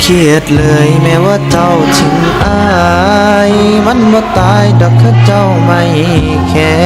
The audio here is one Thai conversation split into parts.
เครียดเลยแม้ว่าเจ้าชิงอายมันบ่ตายดอกข้าเจ้าไม่แค่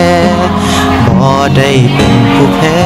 บ่ได้เป็นผู้แพ้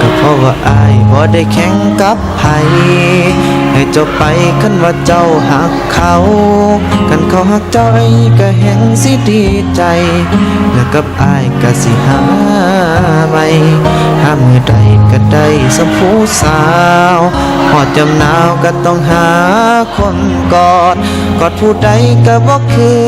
ก็เพราะว่าอายบ่ได้แข่งกับไผ ให้เจ้าไปคันว่าเจ้าหักเขากันเขาหักเจ้าไอ้ก็แห่งสิดีใจ แล้วกับอายก็สิหาไม่หามมือใดก็ได้สมผู้สาวหอดจำหนาวก็ต้องหาคนกอด กอดผู้ใดก็บอกคือ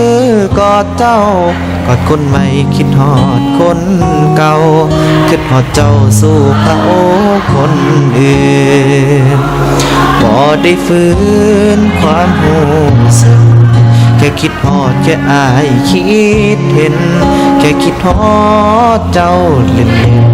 กอดเจ้ากอดคนใหม่คิดหอดคนเก่าคิดหอดเจ้าสู้เขาคนอื่น ได้ฟื้นความหูสึกแค่คิดฮอดแค่อายคิดเห็น แค่คิดฮอดเจ้าเล่นเล่น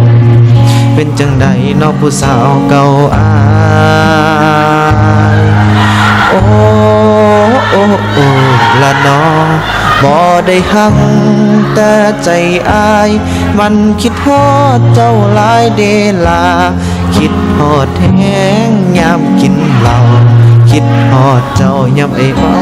ๆเป็นจังใดนอกผู้สาวเก่าอายโอ้โอ้โอ้ละนอ บ่ได้หักแต่ใจอาย มันคิดฮอดเจ้าหลายเดลา คิดฮอดแห้งยามกินเหล้าคิดฮอดเจ้ายามไอ้เมา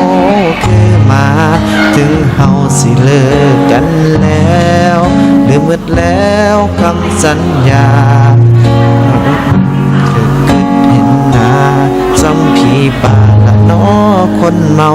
คือมา ถึงเฮาสิเลิกกันแล้วลืมหมดแล้วคำสัญญาเธอเกิดเห็นหน้าจำพี่ป่าละเนอ คนเมา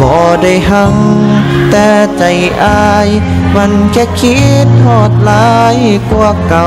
บ่ได้หัง แต่ใจอาย มันแค่คิดฮอดลายกว่าเก่า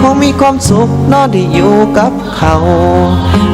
คงมีความสุขนอได้อยู่กับเขา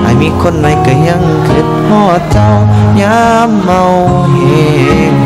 ไอ้มีคนใหม่ก็ยังคิดฮอดเจ้ายามเมาเฮงแฮง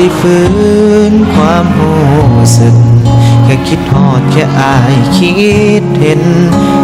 ได้ฟื้นความหูสึก แค่คิดฮอดแค่อายคิดเห็น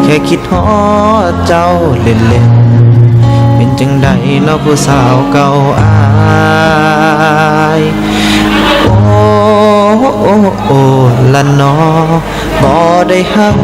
แค่คิดฮอดเจ้าเล่นเล่นเป็นจังใดเนาะผู้สาวเก่าอายโอ้โอ้โอ้ละนอบ่ได้หัก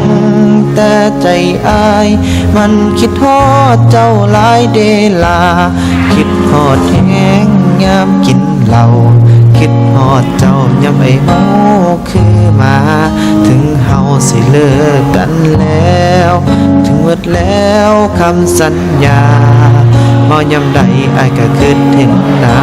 แต่ใจอาย มันคิดฮอดเจ้าหลายเดลา คิดฮอดแห้งยามกินเหล้า คิดหอดเจ้ายามไอ้เมาคือมา ถึงเฮาสิเลิกกันแล้ว ถึงหมดแล้วคำสัญญาพอยาใดไอ้ก็คืนเห็นหน้า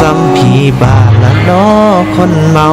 ซ้ำผีบาละนอคนเมา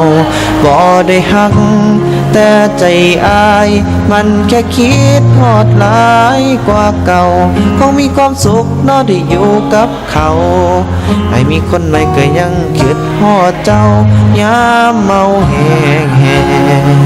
บ่ได้หัก แต่ใจอาย มันแค่คิดฮอดหลายกว่าเก่าคงมีความสุขนอได้อยู่กับเขาไอ้มีคนใหม่ก็ยังคิดฮอดเจ้ายามเมาแหงแหง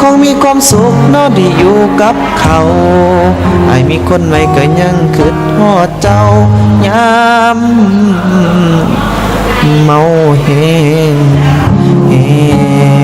คงมีความสุขนอได้อยู่กับเขาไอ้มีคนใหม่ก็ยังคิดฮอดเจ้ายามเมาแหงแหง